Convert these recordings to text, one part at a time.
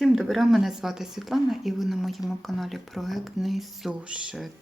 Всім добра, мене звати Світлана і ви на моєму каналі Проектний зошит.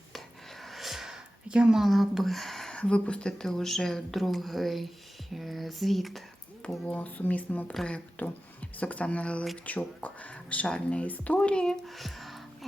Я мала би випустити вже другий е, звіт по сумісному проєкту з Оксаною Левчук Шальні історії,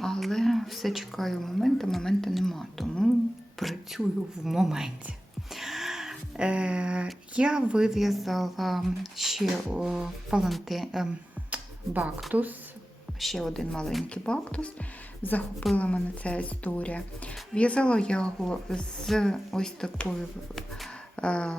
але все чекаю моменту, моменту нема, тому працюю в моменті. Е, я вив'язала ще паланти, е, бактус, ще один маленький бактус. Захопила мене ця історія. В'язала я його з ось такою е,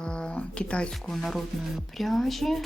китайською народною пряжі.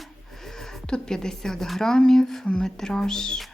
Тут 50 грамів, метраж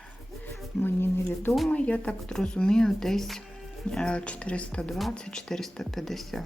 мені невідомий, я так розумію, десь е, 420-450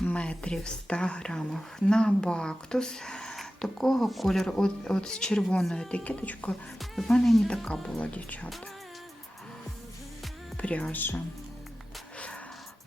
метрів 100 грамів. На бактус такого кольору, от, от з червоною етикеточкою, в мене не така була, дівчата. Пряжа.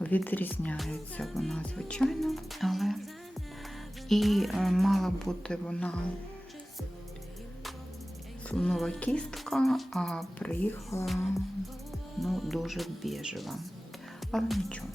Відрізняється вона, звичайно, але і е, мала бути вона слонова кістка, а приїхала ну, дуже біжева. Але нічого.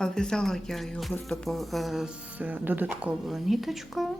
В'язала я його з допо- е, з додатковою ніточкою,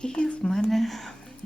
і в мене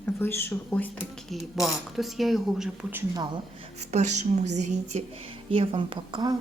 вийшов ось такий бактус. Я його вже починала в першому звіті. Я вам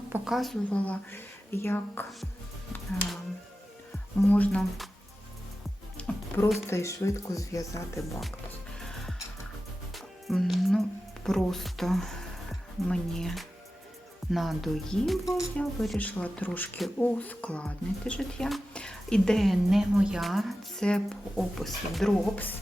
показувала, як е, можна просто і швидко зв'язати бактус. Ну, просто мені надоїло, я вирішила трошки ускладнити життя. Ідея не моя, це по опису Drops.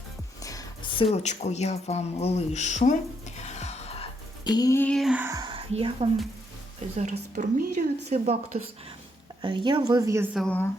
Силочку я вам лишу. І я вам зараз промірюю цей бактус. Я вив'язала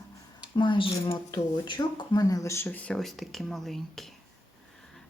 майже моточок. У мене лишився ось такий маленький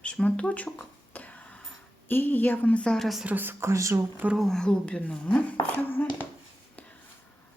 шматочок. І я вам зараз розкажу про глибину цього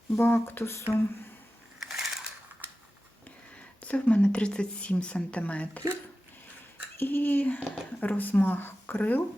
бактусу. Це в мене 37 см. І розмах крил.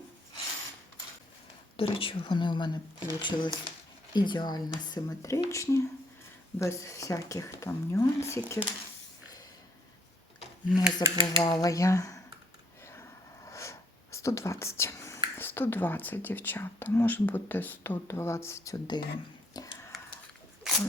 До речі, вони у мене вийшли ідеально симетричні, без всяких там нюансиків. Не забувала я 120. 120, дівчата, може бути 121.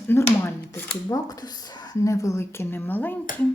Нормальний такий бактус, невеликий, не маленький.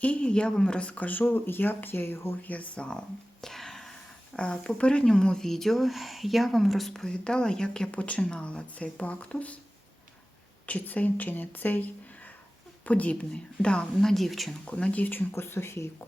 І я вам розкажу, як я його в'язала. Е, В попередньому відео я вам розповідала, як я починала цей бактус, чи цей, чи не цей подібний. Да, на дівчинку, на дівчинку Софійку.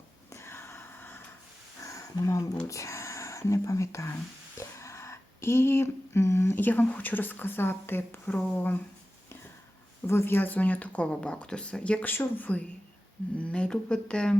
Мабуть, не пам'ятаю. І я вам хочу розказати про вив'язування такого бактуса. Якщо ви не любите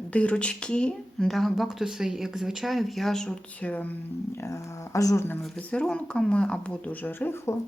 дирочки, да, бактуси, як звичайно, в'яжуть ем, е, ажурними візерунками або дуже рихло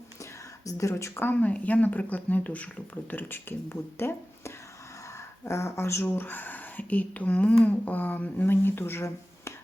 з дирочками. Я, наприклад, не дуже люблю дирочки будь-де е, ажур. І тому е, мені дуже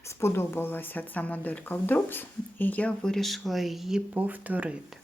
сподобалася ця моделька в Drops, і я вирішила її повторити.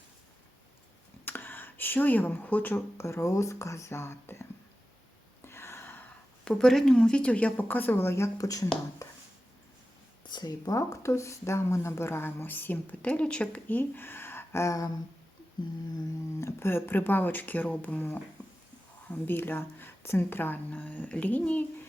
Що я вам хочу розказати? В попередньому відео я показувала, як починати цей бактус. Да, ми набираємо 7 петелечок і е, прибавочки робимо біля центральної лінії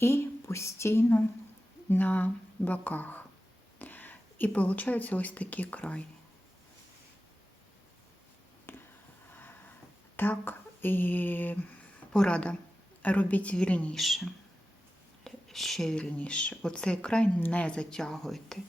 і постійно на боках. І виходить ось такий край. Так, і порада. Робіть вільніше. Ще вільніше. Оцей край не затягуйте.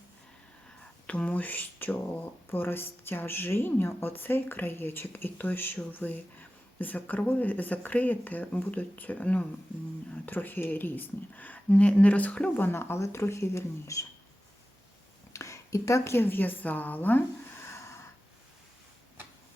Тому що по розтяжінню оцей краєчок і той, що ви закриєте, будуть ну, трохи різні. Не, не розхльобана, але трохи вільніше. І так я в'язала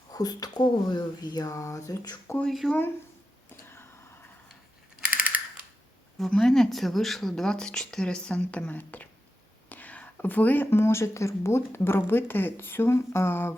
хустковою в'язочкою в мене це вийшло 24 см. Ви можете робити цю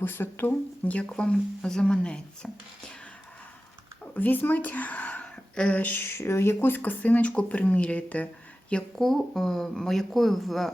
висоту, як вам заманеться. Візьміть е, якусь косиночку, приміряйте, яку, е, якою е,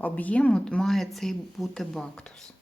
об'єму має цей бути бактус.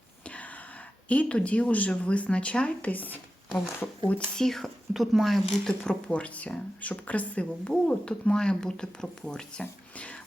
І тоді вже визначайтесь в оцих, тут має бути пропорція. Щоб красиво було, тут має бути пропорція.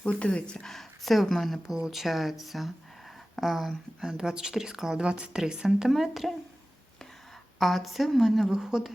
От дивіться, це в мене виходить 24 сказала, 23 см, а це в мене виходить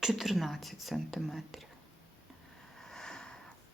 14 см.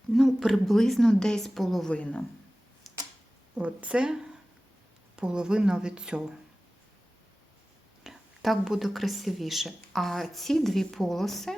Ну, приблизно десь половина. Оце половина від цього. Так буде красивіше. А ці дві полоси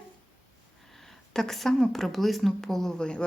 так само приблизно полови.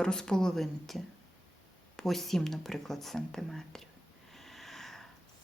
По 7, наприклад, сантиметрів.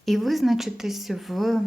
І визначитись в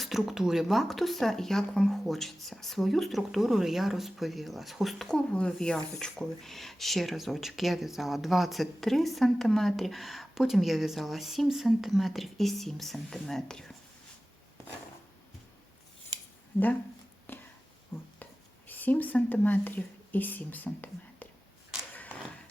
структурі бактуса, як вам хочеться. Свою структуру я розповіла. З хустковою в'язочкою, ще разочок, я в'язала 23 см, потім я в'язала 7 см і 7 см. Да? От. 7 см і 7 см.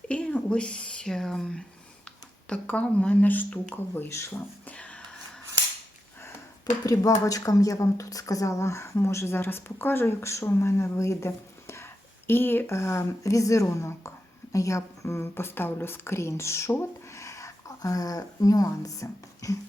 І ось е, така в мене штука вийшла. По прибавочкам я вам тут сказала, може зараз покажу, якщо в мене вийде. І е, візерунок. Я поставлю скріншот. Е, нюанси.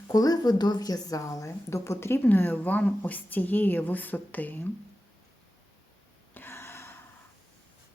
Коли ви дов'язали до потрібної вам ось цієї висоти,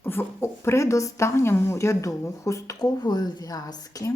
в предостанньому ряду хусткової в'язки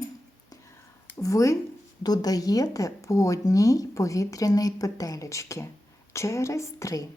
ви додаєте по одній повітряній петелечці через три.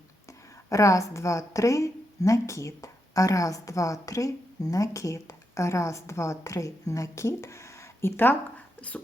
Раз, два, три, накид. Раз, два, три, накид. Раз, два, три, накид. І так з,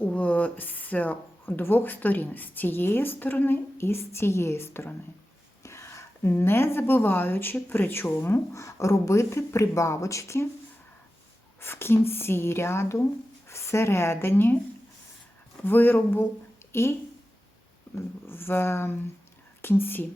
з двох сторін, з цієї сторони і з цієї сторони. Не забуваючи при чому робити прибавочки в кінці ряду, всередині виробу і в кінці.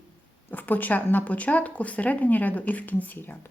В поча- на початку, всередині ряду і в кінці ряду.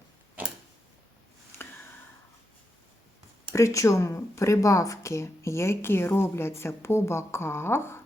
Причому прибавки, які робляться по боках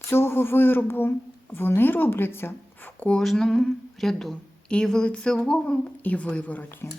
цього виробу, вони робляться в кожному ряду. І в лицевому, і виворотньому.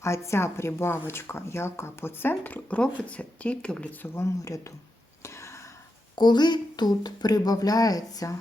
А ця прибавочка, яка по центру, робиться тільки в лицевому ряду. Коли тут прибавляється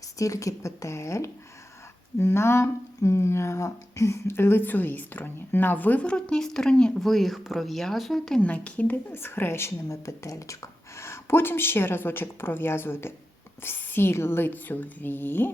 стільки петель на лицевій стороні, на виворотній стороні ви їх пров'язуєте накиди з хрещеними петельчиками. Потім ще разочок пров'язуєте всі лицьові,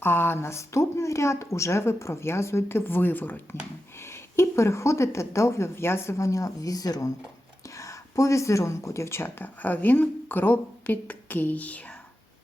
а наступний ряд уже ви пров'язуєте виворотніми. І переходите до вив'язування візерунку. По візерунку, дівчата, він кропіткий.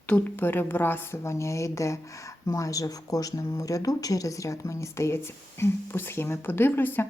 Тут перебрасування йде майже в кожному ряду, через ряд, мені здається, по схемі подивлюся.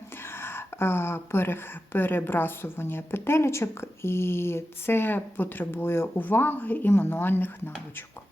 Перебрасування петелечок, і це потребує уваги і мануальних навичок.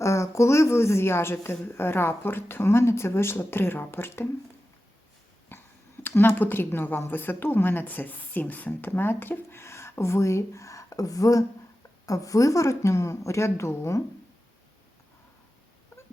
Е, Коли ви зв'яжете рапорт, у мене це вийшло три рапорти. На потрібну вам висоту, у мене це 7 см. Ви в виворотньому ряду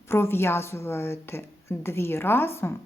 пров'язуєте дві разом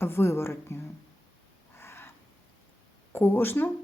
виворотньою кожну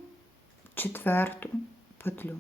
четверту петлю.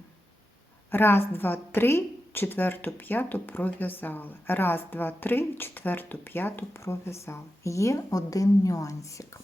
Раз, два, три, четверту, п'яту пров'язали. Раз, два, три, четверту, п'яту пров'язали. Є один нюансик.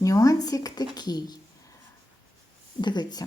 Нюансик такий. Дивіться,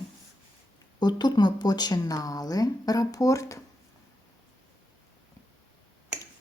отут ми починали рапорт,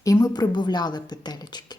і ми прибавляли петелечки.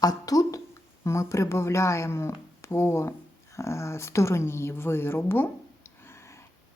А тут ми прибавляємо по е, стороні виробу,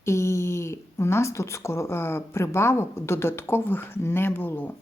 і у нас тут е, прибавок додаткових не було.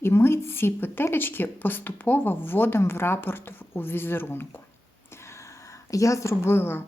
І ми ці петелечки поступово вводимо в рапорт у візерунку. Я зробила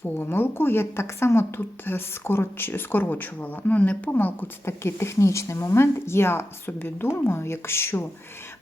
помилку, я так само тут скороч- скорочувала. Ну, не помилку, це такий технічний момент. Я собі думаю, якщо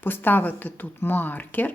поставити тут маркер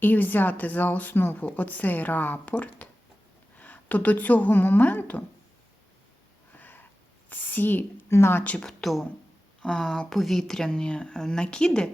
і взяти за основу оцей рапорт, то до цього моменту ці начебто повітряні е, накиди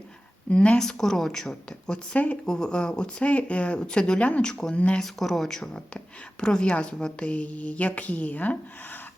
не скорочувати. Оцей, е, оцей, е, доляночку не скорочувати, пров'язувати її, як є.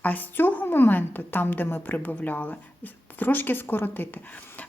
А з цього моменту, там, де ми прибавляли, трошки скоротити.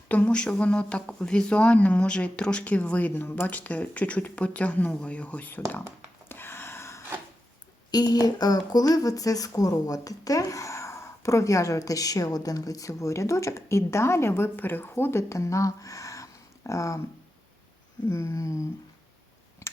Тому що воно так візуально може і трошки видно. Бачите, чуть-чуть потягнуло його сюди. І е, коли ви це скоротите, пров'яжуєте ще один лицевий рядочок, і далі ви переходите на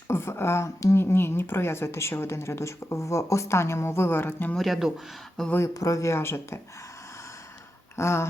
в, е, ні, ні, не пров'язуєте ще один рядочок. В останньому виворотньому ряду ви пров'яжете е,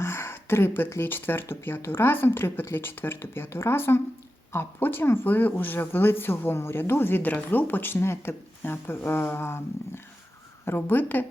три петлі четверту, п'яту разом, три петлі четверту, п'яту разом, а потім ви вже в лицевому ряду відразу почнете е, е, робити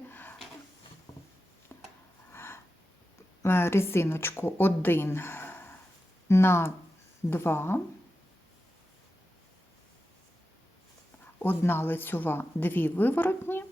е, резиночку 1 на 2, одна лицьова, дві виворотні,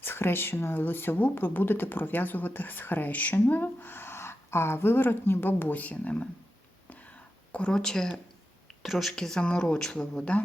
схрещеною лицьову будете пров'язувати схрещеною, а виворотні бабусіними. Коротше, трошки заморочливо, да?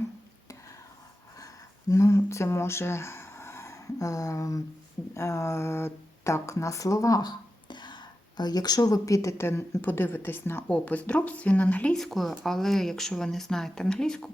Ну, це може е, е, так на словах. Е, Якщо ви підете, подивитесь на опис Drops, він англійською, але якщо ви не знаєте англійську,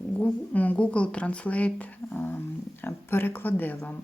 Google Translate ем, перекладе вам.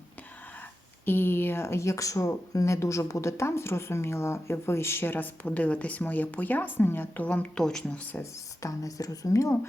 І якщо не дуже буде там зрозуміло, і ви ще раз подивитесь моє пояснення, то вам точно все стане зрозуміло,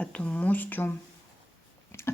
е, тому що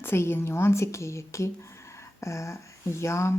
це є нюансики, які е, я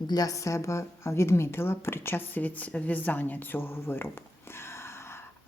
для себе відмітила під час в'язання цього виробу.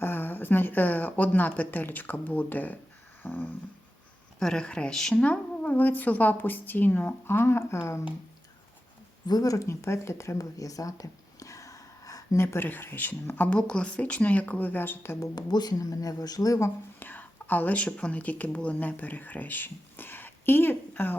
Е, е, Одна петелечка буде е, перехрещена лицьова постійно, а е, виворотні петлі треба в'язати не перехрещеними. Або класично, як ви в'яжете, або бабусіними, неважливо, але щоб вони тільки були не перехрещені. І е,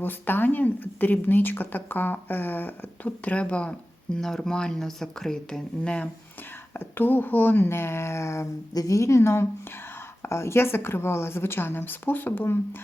остання дрібничка така, е, тут треба нормально закрити, не туго, не вільно. Е, Я закривала звичайним способом,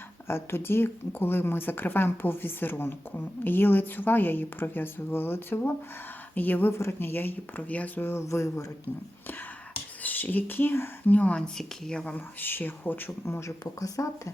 тоді, коли ми закриваємо по візерунку. Є лицьова, я її пров'язую лицьово, є виворотня, я її пров'язую виворотню. Які нюансики я вам ще хочу можу показати.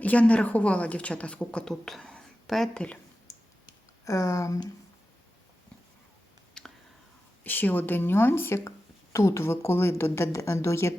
Я не рахувала, дівчата, скільки тут петель. Ем, Ще один нюансик. Тут ви коли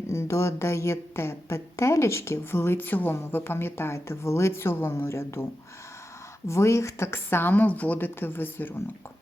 додаєте петелечки в лицьовому, ви пам'ятаєте, в лицьовому ряду, ви їх так само вводите в візерунок.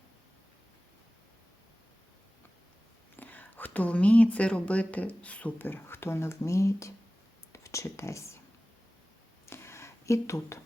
Хто вміє це робити, супер. Хто не вміє, вчитесь. І тут.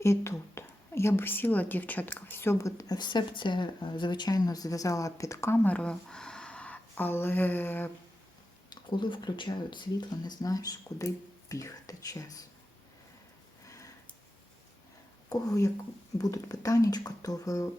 І тут. Я б сіла, дівчатка, все б, все б це, звичайно, зв'язала під камерою, але коли включають світло, не знаєш, куди бігти, чесно. Кого як будуть питання, то ви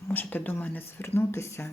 можете до мене звернутися.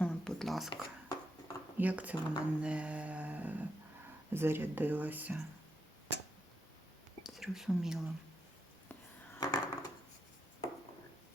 О, будь ласка, як це вона не зарядилася? Зрозуміло.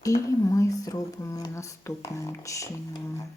І ми зробимо наступним чином.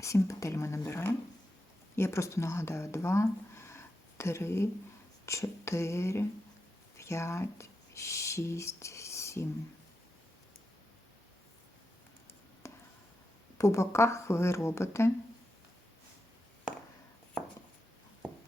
Сім петель ми набираємо. Я просто нагадаю: 2, 3, 4, 5, 6, 7. По боках ви робите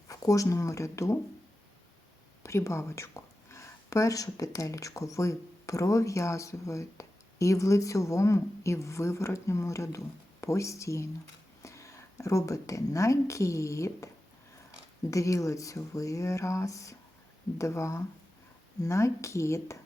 в кожному ряду прибавочку. Першу петелечку ви пров'язуєте і в лицьовому, і в виворотньому ряду постійно. Робите накид, дві лицьові, раз, два, накид,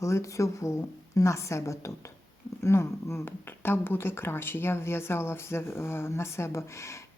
лицьову на себе тут. Ну, так буде краще. Я в'язала е, на себе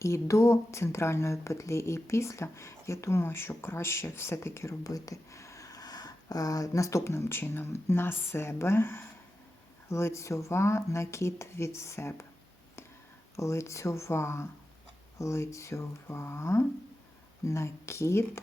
і до центральної петлі, і після. Я думаю, що краще все-таки робити е, наступним чином. На себе, лицьова, накид від себе. Лицьова, лицьова, накид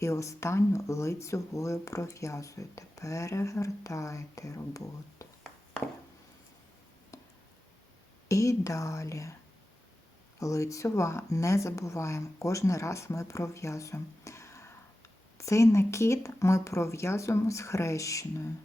і останню лицьовою пров'язуєте. Перегортаєте роботу. І далі. Лицьова, не забуваємо, кожен раз ми пров'язуємо. Цей накид ми пров'язуємо з хрещеною,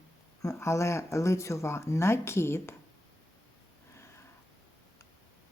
але лицьова накид.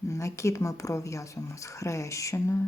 Накид ми пров'язуємо з хрещеною,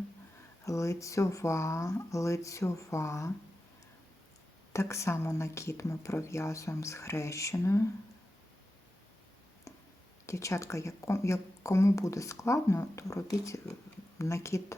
лицьова, лицьова. Так само накид ми пров'язуємо з хрещеною. Дівчатка, як кому буде складно, то робіть накид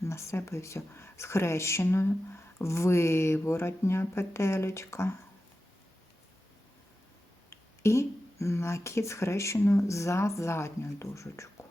на себе і все. З хрещеною, виворотня петелечка. І накид з хрещеною за задню дужечку.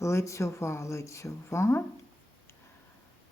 Лицьова, лицьова,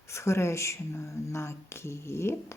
з хрещеною накид,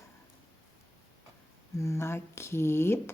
накид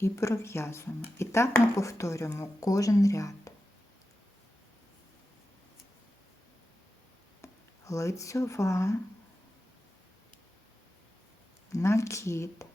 і пров'язуємо. І так ми повторюємо кожен ряд. Лицьова, накид.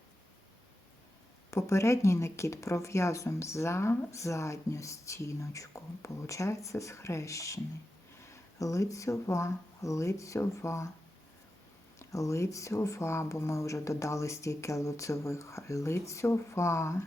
Попередній накид пров'язуємо за задню стіночку. Получається схрещений. Лицьова, лицьова, лицьова, бо ми вже додали стільки лицьових. Лицьова,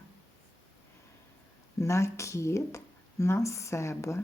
накид на себе,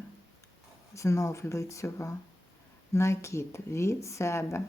знов лицьова, накид від себе.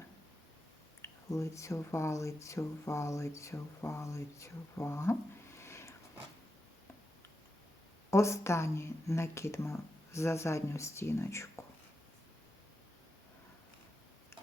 Лицьова, лицьова, лицьова, лицьова. Останній накид ми за задню стіночку.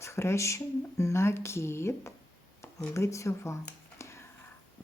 Схрещуємо накид, лицьова.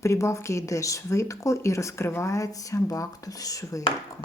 Прибавки йде швидко і розкривається бактус швидко.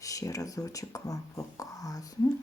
Ще разочок вам показую.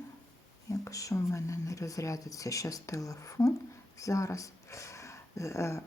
Якщо в мене не розрядиться зараз телефон зараз. Е,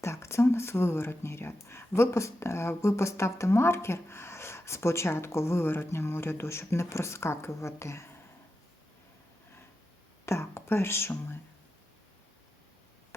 Так, це у нас виворотній ряд. Е, ви поставте маркер спочатку в виворотньому ряду, щоб не проскакувати. Так, першу ми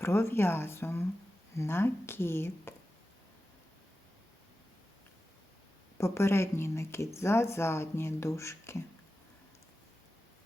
пров'язуємо накид. Попередній накид за задні дужки.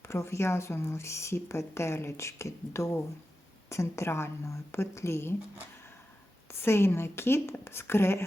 Пров'язуємо всі петелечки до центральної петлі. Цей накид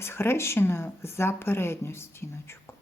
схрещеною за передню стіночку.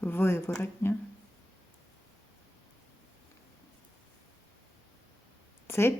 Виворотня. Цей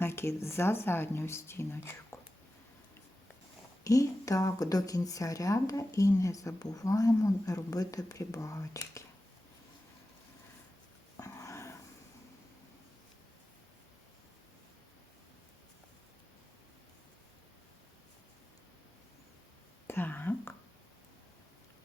накид за задню стіночку. І так до кінця ряду і не забуваємо робити прибавочки. Так,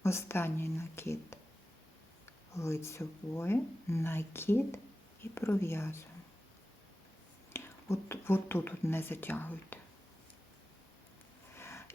останній накид лицевої, накид і пров'язуємо. От, от тут не затягуйте.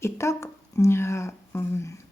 І так,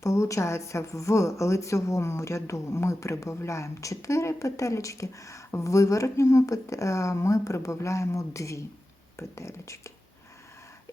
виходить, в лицевому ряду ми прибавляємо 4 петелечки, в виворотньому е, ми прибавляємо 2 петелечки.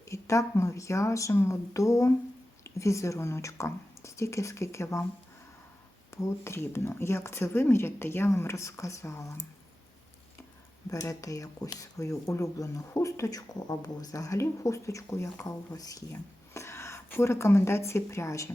І так ми в'яжемо до візеруночка, стільки, скільки вам потрібно. Як це виміряти, я вам розказала. Берете якусь свою улюблену хусточку або взагалі хусточку, яка у вас є. По рекомендації пряжі.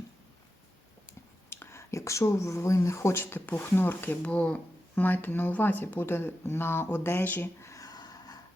Якщо ви не хочете пухнорки, бо майте на увазі, буде на одежі,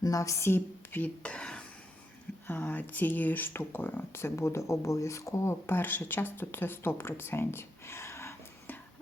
на всі під цією штукою. Це буде обов'язково. Перше часто це 100%.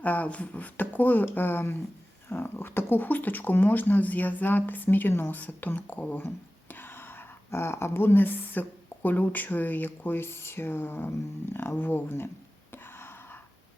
Е, В, в, такою, е, е, в таку хусточку можна зв'язати з міріноса тонкого. Е, Або не з колючої якоїсь е, вовни.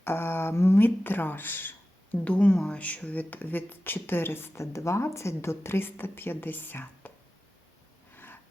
Е, Метраж, думаю, що від, від 420 до 350.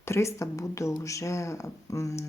300 буде вже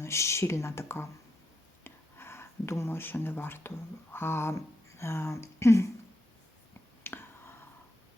щільна така. Думаю, що не варто. А е,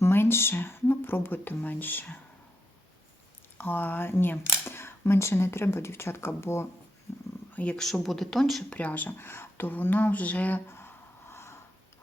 менше, ну, пробуйте менше. А, ні, менше не треба, дівчатка, бо якщо буде тонша пряжа, то вона вже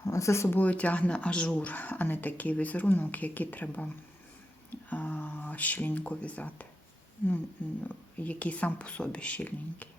за собою тягне ажур, а не такий візерунок, який треба а, щільненько в'язати. Ну, який сам по собі щільненький.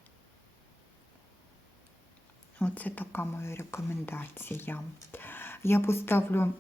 Оце така моя рекомендація. Я поставлю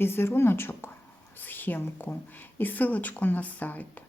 візеруночок, схемку і силочку на сайт.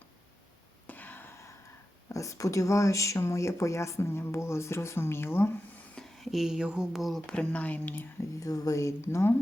Сподіваюся, що моє пояснення було зрозуміло і його було принаймні видно.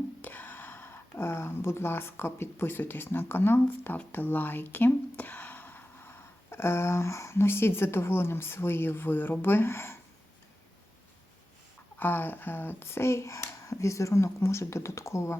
Е, Будь ласка, підписуйтесь на канал, ставте лайки. Е, Носіть з задоволенням свої вироби. А е, цей візерунок може додатково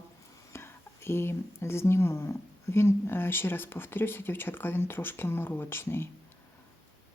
і зніму. Він, е, ще раз повторюся, дівчатка, він трошки морочний.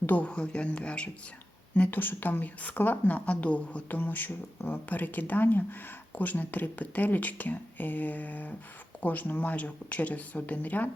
Довго він в'яжеться. Не то, що там складно, а довго, тому що е, перекидання кожні три петелечки, е, в кожну майже через один ряд.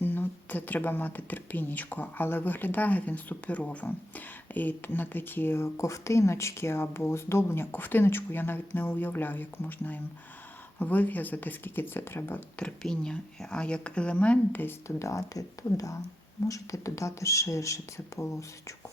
Ну, це треба мати терпінечко, але виглядає він суперово. І на такі ковтиночки або оздоблення. Ковтиночку я навіть не уявляю, як можна їм вив'язати, скільки це треба терпіння. А як елемент десь додати, то да. Можете додати ширше цю полосочку.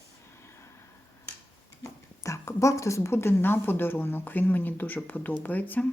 Так, бактус буде на подарунок. Він мені дуже подобається.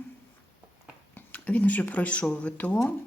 Він вже пройшов ВТО,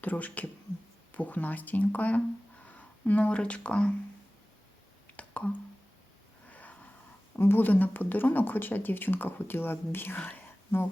трошки пухнастенька норочка. Така. Буде на подарунок, хоча дівчинка хотіла біле. Ну,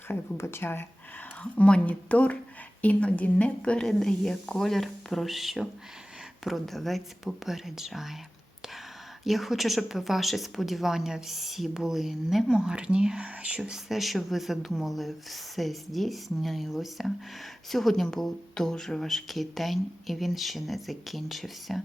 хай вибачає. Монітор іноді не передає колір, про що продавець попереджає. Я хочу, щоб ваші сподівання всі були немарні, що все, що ви задумали, все здійснилося. Сьогодні був дуже важкий день, і він ще не закінчився.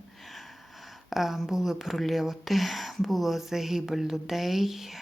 Е, Були прольоти, була загибель людей,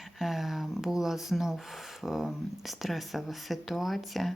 була знов е, стресова ситуація.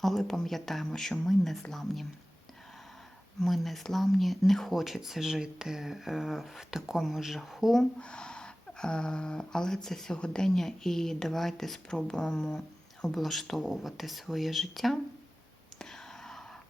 Але пам'ятаємо, що ми не зламні. Ми не зламні, не хочеться жити е, в такому жаху, е, але це сьогодення, і давайте спробуємо облаштовувати своє життя,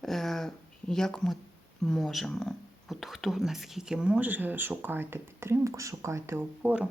е, як ми можемо. От хто наскільки може, шукайте підтримку, шукайте опору,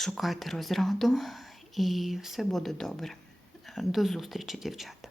шукайте розраду, і все буде добре. До зустрічі, дівчата!